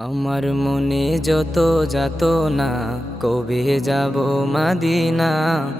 আমার মনে যত যত না কবে যাব মাদিনা?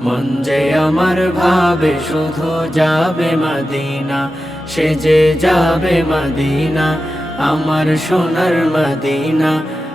মন যে আমার ভাবে শুধু যাবে মাদিনা, সে যে যাবে মাদিনা, আমার সোনার মাদিনা,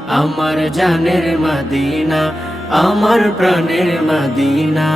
আমার জানের মাদিনা, আমার প্রাণের মাদিনা।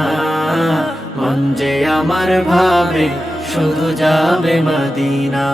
মন যে আমার ভাবে শুধু যাবে মদিনা।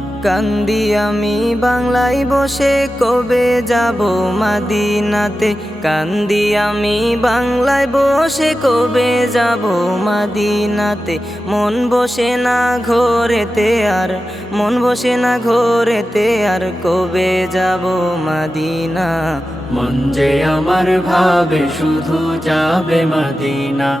কান্দি আমি বাংলায় বসে কবে যাব মাদিনাতে? কান্দি আমি বাংলায় বসে কবে যাব মাদিনাতে? মন বসে না ঘোরেতে আর, মন বসে না ঘোরেতে আর কবে যাব মাদিনা? মন যে আমার ভাবে শুধু যাবে মাদিনা,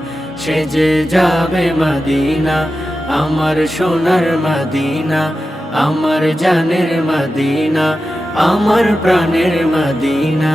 সে যে যাবে মাদিনা, আমার সোনার মদিনা আমার জানের মদিনা, আমার প্রাণের মদিনা।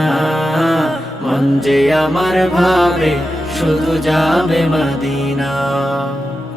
মন যে আমার ভাবে, শুধু যাবে মদিনা।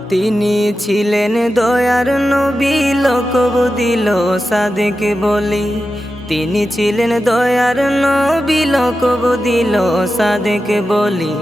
তিনি ছিলেন দয়ার নবী, লোকব দিল সাদেক বলি। তিনি ছিলেন দয়ার নবী, লোকব দিল সাদেক বলি।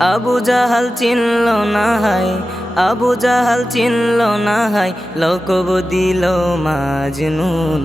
আবু জাহাল চিনল না হাই আবু জাহাল চিনল না হাই, লোকব দিল মাজনুন।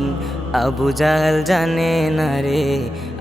আবু জাহাল জানে না রে,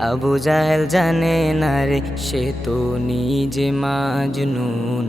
আবু জাহাল জানে না রে, সে তো নিজে মাজনুন,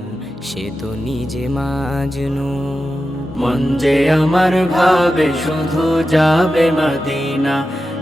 সে তো নিজে মাজনুন। মন যে আমার ভাবে শুধু যাবে মদিনা,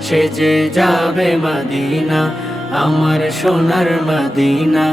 সে যে যাবে মদিনা, আমার সোনার মদিনা,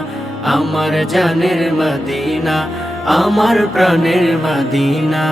আমার জানের মদিনা আমার প্রাণের মদিনা।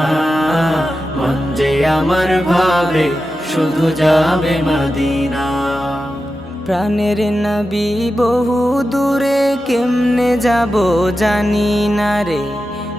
মন যে আমার ভাবে, শুধু যাবে মদিনা। প্রাণের নবী বহু দূরে কেমনে যাব জানি না রে।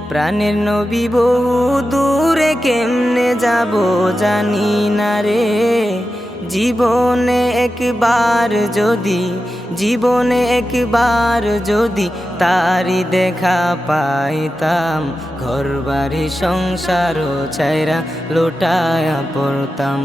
প্রাণের নবী বহু দূরে কেমনে যাব জানি না রে। জীবনে একবার যদি জীবনে একবার যদি তারি দেখা পাইতাম, ঘর বাড়ি সংসার ছাইরা লোটায়া পড়তাম,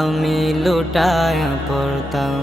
আমি লোটায়া পড়তাম।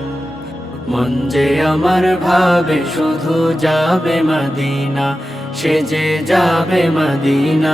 মন যে আমার ভাবে শুধু যাবে মদিনা, সে যে যাবে মদিনা,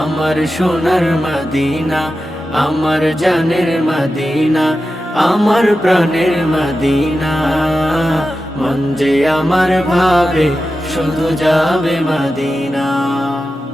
আমার সোনার মদিনা, আমার জানের মদিনা আমার প্রাণের মদিনা। মন যে আমার ভাবে শুধু যাবে মদিনা।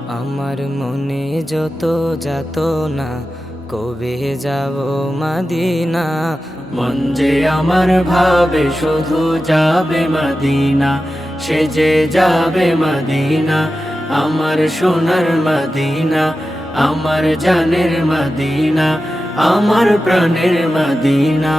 আমার মনে যত যাত না কবে যাব মাদিনা? মন যে আমার ভাবে শুধু যাবে মদিনা। সে যে যাবে মদিনা আমার সোনার মদিনা আমার জানের মদিনা। আমার প্রাণের মদিনা।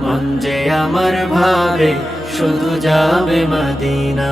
মন যে আমার ভাবে শুধু যাবে মদিনা।